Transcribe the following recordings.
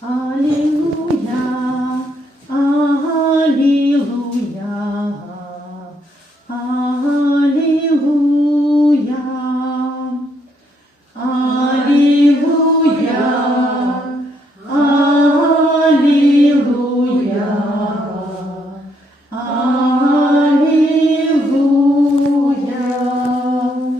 Алілуя.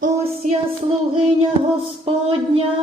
Ось я слугиня Господня,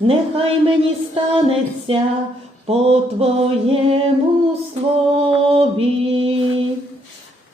нехай мені станеться по твоєму слові.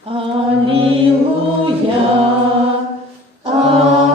Алілуя, Алілуя,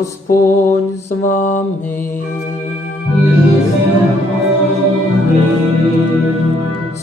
Господь з вами.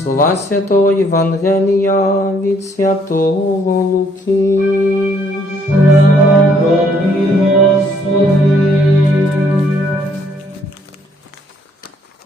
Слова Святого Євангелія від Святого Луки.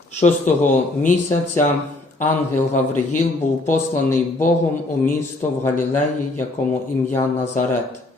Шостого місяця ангел Гавриїл був посланий Богом у місто в Галілеї, якому ім'я Назарет,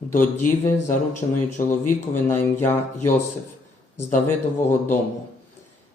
до діви, зарученої чоловікові на ім'я Йосиф з Давидового дому.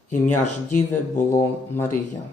Ім'я ж діви було Марія.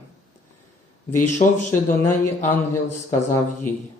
Війшовши до неї, ангел сказав їй: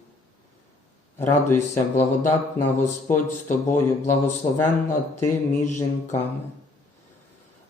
Радуйся, благодатна Господь з тобою, благословенна ти між жінками.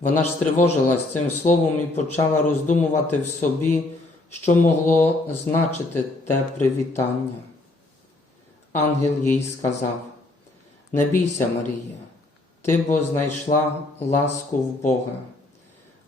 Вона ж стривожилась цим словом і почала роздумувати в собі, що могло значити те привітання. Ангел їй сказав: Не бійся, Марія, ти бо знайшла ласку в Бога.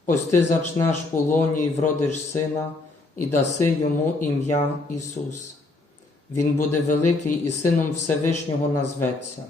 Ось ти зачнеш у лоні і вродиш сина, і даси йому ім'я Ісус. Він буде великий і сином Всевишнього назветься.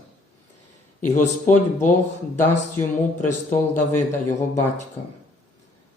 І Господь Бог дасть йому престол Давида, його батька,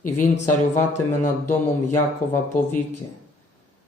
і він царюватиме над домом Якова повіки,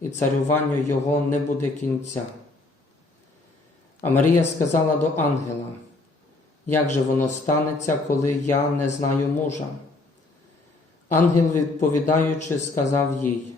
і царюванню його не буде кінця. А Марія сказала до ангела, як же воно станеться, коли я не знаю мужа? Ангел, відповідаючи, сказав їй: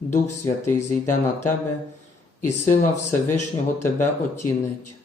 Дух Святий зійде на тебе, і сила Всевишнього тебе отінить.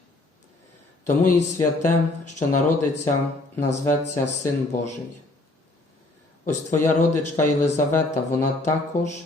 Тому і святе, що народиться, назветься Син Божий. Ось твоя родичка Єлизавета, вона також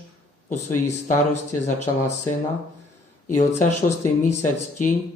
у своїй старості зачала сина, і оце шостий місяць тій,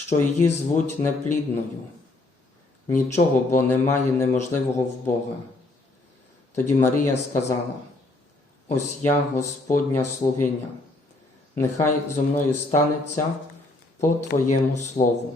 що її звуть неплідною. Нічого, бо немає неможливого в Бога. Тоді Марія сказала: Ось я, Господня слугиня, нехай зо мною станеться по Твоєму слову.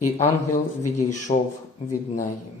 І ангел відійшов від неї.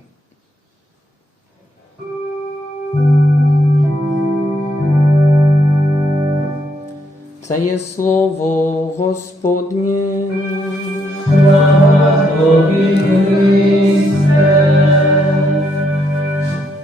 Це є слово Господнє.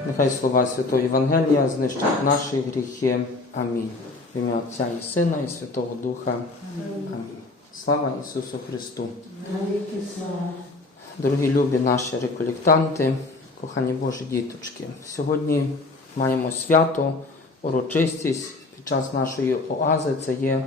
Нехай слова Святого Євангелія знищать наші гріхи. Амінь. В ім'я Отця і Сина, і Святого Духа. Амінь. Слава Ісусу Христу! Дорогі любі наші реколектанти, кохані Божі діточки, сьогодні маємо свято, урочистість під час нашої оази це є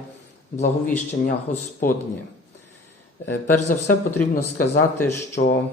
благовіщення Господнє. Е, Перш за все потрібно сказати, що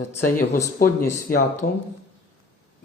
е, це є Господнє свято,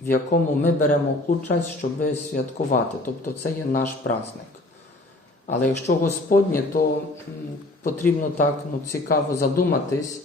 в якому ми беремо участь, щоб святкувати. Тобто це є наш праздник. Але якщо Господнє, то потрібно так ну, цікаво задуматись,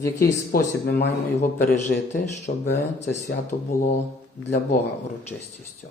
в який спосіб ми маємо його пережити, щоб це свято було для Бога урочистістю.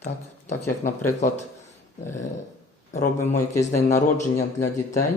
Так, так як, наприклад, е, робимо якийсь день народження для дітей,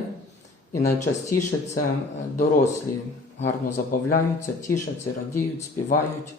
і найчастіше це е, дорослі гарно забавляються, тішаться, радіють, співають,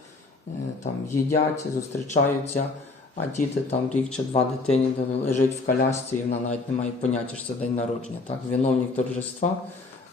е, там, їдять, зустрічаються, а діти там рік чи два дитині лежить в колясці, і вона навіть не має поняття, що це день народження. Так, виновник торжества,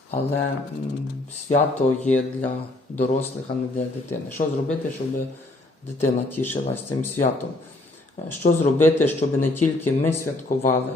але свято є для дорослих, а не для дитини. Що зробити, щоб дитина тішилась цим святом? Е, Що зробити, щоб не тільки ми святкували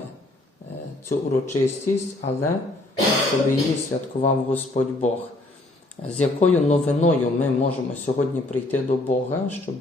е, цю урочистість, але щоб її святкував Господь Бог. З якою новиною ми можемо сьогодні прийти до Бога, щоб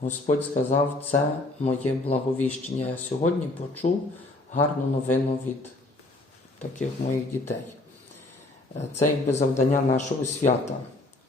Господь сказав, це моє благовіщення. Я сьогодні почув гарну новину від таких моїх дітей. Е, Це якби завдання нашого свята.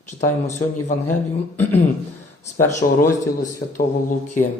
Читаємо сьогодні Євангелію з першого розділу святого Луки.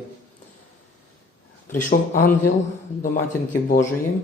Прийшов ангел до матінки Божої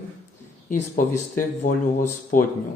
і сповістив волю Господню.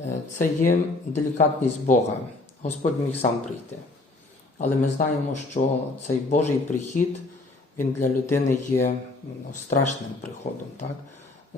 Е, Це є делікатність Бога. Господь міг сам прийти. Але ми знаємо, що цей Божий прихід він для людини є ну, страшним приходом. Так?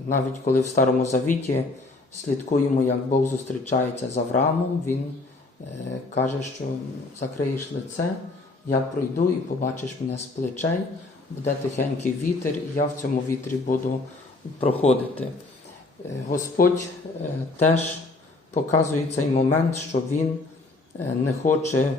Навіть коли в Старому Завіті слідкуємо, як Бог зустрічається з Авраамом, він е, каже, що закриєш лице, я пройду і побачиш мене з плечей, буде тихенький вітер, і я в цьому вітрі буду проходити. Е, Господь е, теж показує цей момент, що Він е, не хоче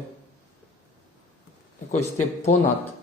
якось йти понад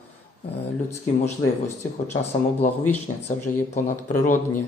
людські можливості, хоча самоблаговіщення це вже є понадприродній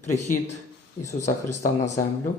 прихід Ісуса Христа на землю.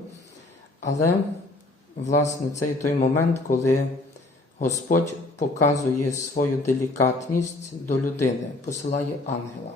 Але, власне, це є той момент, коли Господь показує свою делікатність до людини, посилає ангела.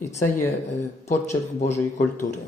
І це є е, почерк Божої культури.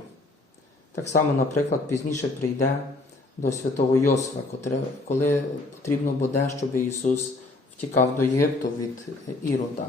Так само, наприклад, пізніше прийде до святого Йосифа, коли потрібно буде, щоб Ісус втікав до Єгипту від Ірода.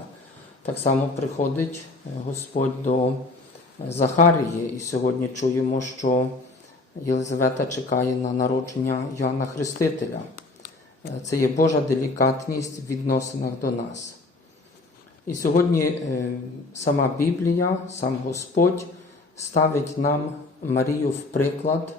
Так само приходить е, Господь до Захарії, і сьогодні чуємо, що Єлизавета чекає на народження Йоанна Хрестителя. Е, Це є Божа делікатність в відносинах до нас. І сьогодні е, сама Біблія, сам Господь ставить нам Марію в приклад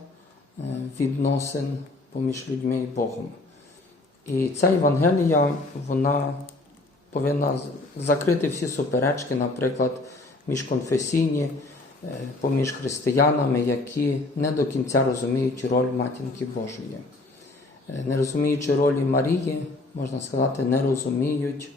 е, відносин поміж людьми і Богом. І ця Євангелія, вона повинна закрити всі суперечки, наприклад, міжконфесійні, поміж християнами, які не до кінця розуміють роль матінки Божої. Е, Не розуміючи ролі Марії, можна сказати, не розуміють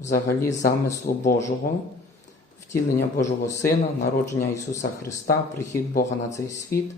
взагалі замислу Божого, втілення Божого Сина, народження Ісуса Христа, прихід Бога на цей світ,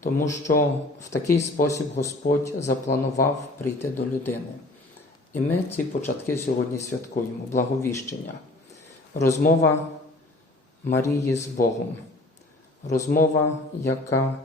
тому що в такий спосіб Господь запланував прийти до людини. І ми ці початки сьогодні святкуємо, благовіщення, розмова Марії з Богом, розмова, яка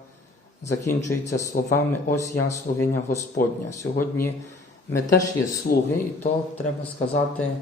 закінчується словами Ось я слугиня Господня. Сьогодні ми теж є слуги, і то треба сказати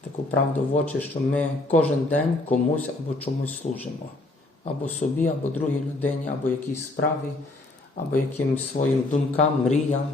таку правду в очі, що ми кожен день комусь або чомусь служимо. Або собі, або другій людині, або якійсь справі, або якимсь своїм думкам, мріям,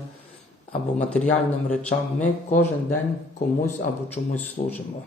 або матеріальним речам. Ми кожен день комусь або чомусь служимо.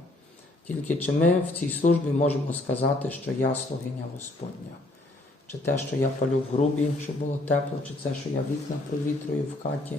Тільки чи ми в цій службі можемо сказати, що я слугиня Господня? Чи те, що я палю в грубі, щоб було тепло, чи це, що я вікна провітрую в хаті,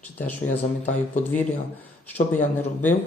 чи те, що я замітаю подвір'я, що би я не робив,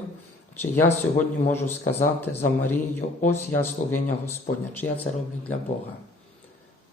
чи я сьогодні можу сказати за Марією, ось я слугиня Господня, чи я це роблю для Бога,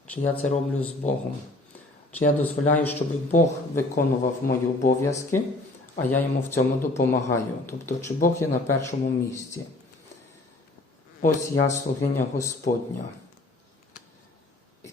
чи я це роблю з Богом, чи я дозволяю, щоб Бог виконував мої обов'язки, а я йому в цьому допомагаю. Тобто, чи Бог є на першому місці? Ось я слугиня Господня.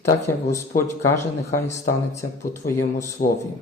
Так як Господь каже, нехай станеться по Твоєму слові.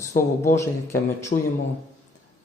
Слово Боже, яке ми чуємо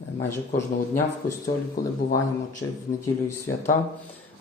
е, майже кожного дня в костьолі, коли буваємо, чи в неділю і свята,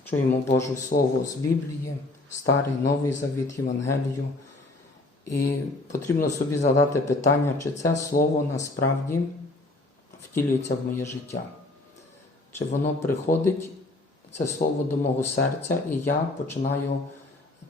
чуємо Боже Слово з Біблії, Старий, Новий Завіт, Євангелію. І потрібно собі задати питання, чи це слово насправді втілюється в моє життя, чи воно приходить, це слово до мого серця, і я починаю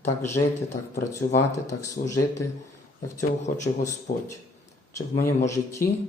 так жити, так працювати, так служити, як цього хоче Господь. Чи в моєму житті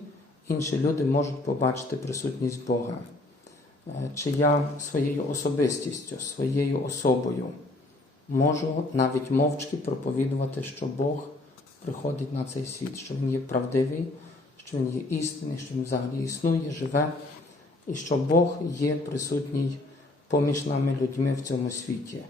інші люди можуть побачити присутність Бога? Е, Чи я своєю особистістю, своєю особою можу навіть мовчки проповідувати, що Бог приходить на цей світ, що Він є правдивий, що Він є істинний, що Він взагалі існує, живе, і що Бог є присутній поміж нами людьми в цьому світі.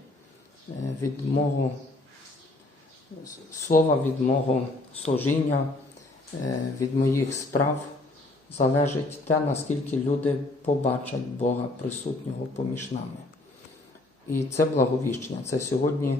Е, Від мого слова, від мого служіння, е, від моїх справ залежить те, наскільки люди побачать Бога присутнього поміж нами. І це благовіщення. Це сьогодні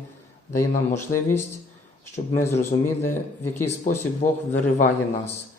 дає нам можливість, щоб ми зрозуміли, в який спосіб Бог вириває нас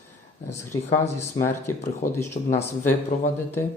з гріха, зі смерті, приходить, щоб нас випровадити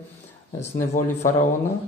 з неволі фараона,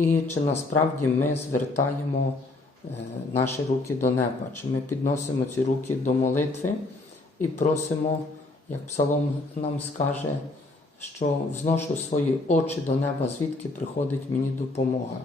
і чи насправді ми звертаємо е, наші руки до неба, чи ми підносимо ці руки до молитви і просимо, як Псалом нам скаже, що взношу свої очі до неба, звідки приходить мені допомога.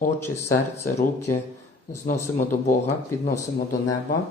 Очі, серце, руки зносимо до Бога, підносимо до неба,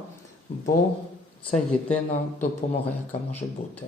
бо це єдина допомога, яка може бути.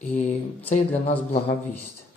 І це є для нас блага вість. Е,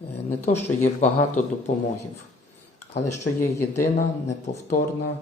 Не то, що є багато допомогів, але що є єдина, неповторна,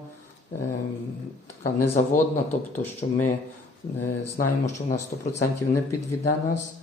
ем, така незаводна, тобто, що ми е, знаємо, що вона 100% не підведе нас,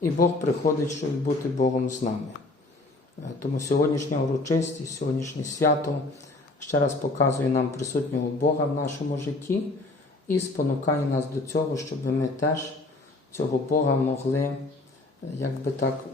і Бог приходить, щоб бути Богом з нами. Е, Тому сьогоднішня урочистість, сьогоднішнє свято ще раз показує нам присутнього Бога в нашому житті і спонукає нас до цього, щоб ми теж цього Бога могли е, як би так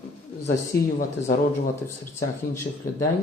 засіювати, зароджувати в серцях інших людей,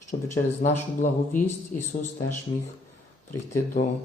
щоб через нашу благовість Ісус теж міг прийти до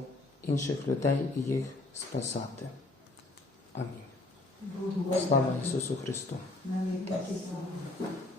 інших людей і їх спасати. Амінь. Слава Ісусу Христу!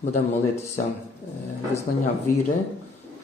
Будемо молитися е, визнання віри,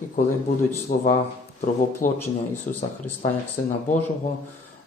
і коли будуть слова про воплочення Ісуса Христа як Сина Божого,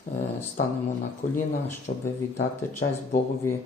е, станемо на коліна, щоб віддати честь Богові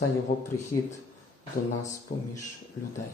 за Його прихід до нас поміж людей.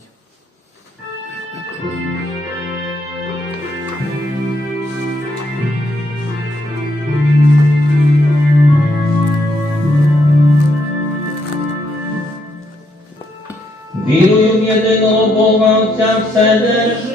Вірую в єдиного Бога Отця Вседержителя,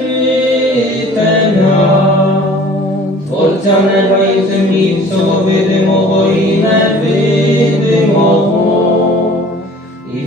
Творця неба і землі, всього видимого і невидимого,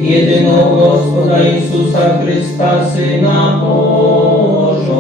єдиного Господа Ісуса Христа, Сина Божого,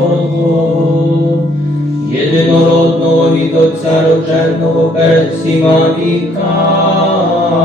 єдинородного від Отця родженого перед всіма віками.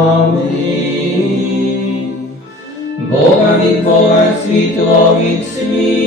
Бога від Бога, світло від світла,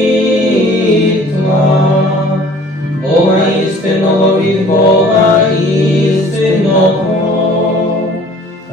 Бога істинного від Бога істинного,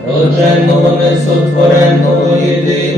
родженого, несотвореного,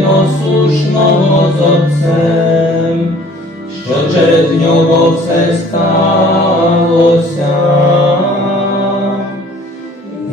єдиносушного з Отцем, що через нього все сталося.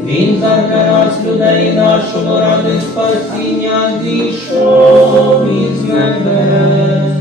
Він задля нас, людей нашого ради спасіння зійшов із небес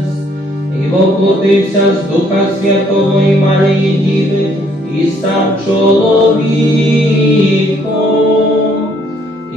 і воплотився з Духа Святого і Марії Діви і став чоловіком,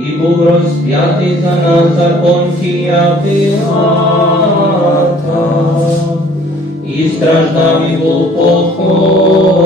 і був розп'ятий за нас за Понтія Пилата, і страждав і був похований.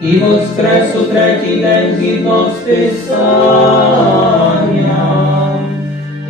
І воскрес у третій день згідно з Писанням,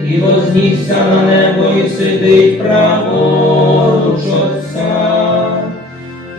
і вознісся на небо і сидить Отця,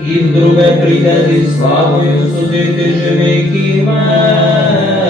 і вдруге прийде зі славою судити живих і мертвих,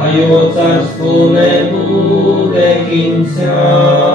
а його царству не буде кінця.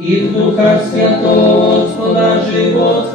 І в Духа Святого Господа животворного,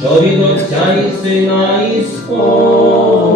що від Отця і Сина ісходить,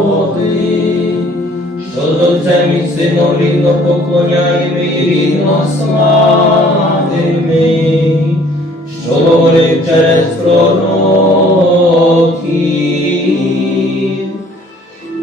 що з Отцем і Сином рівно поклоняємо рівно славимо, що говорив через пророків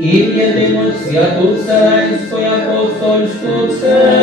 і в єдину святу Вселенську апостольську церкву,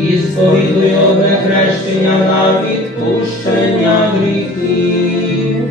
і сповідую одне хрещення на відпущення гріхів,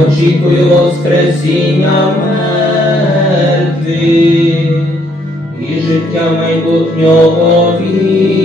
очікую Воскресіння мертвих життя майбутнього віку.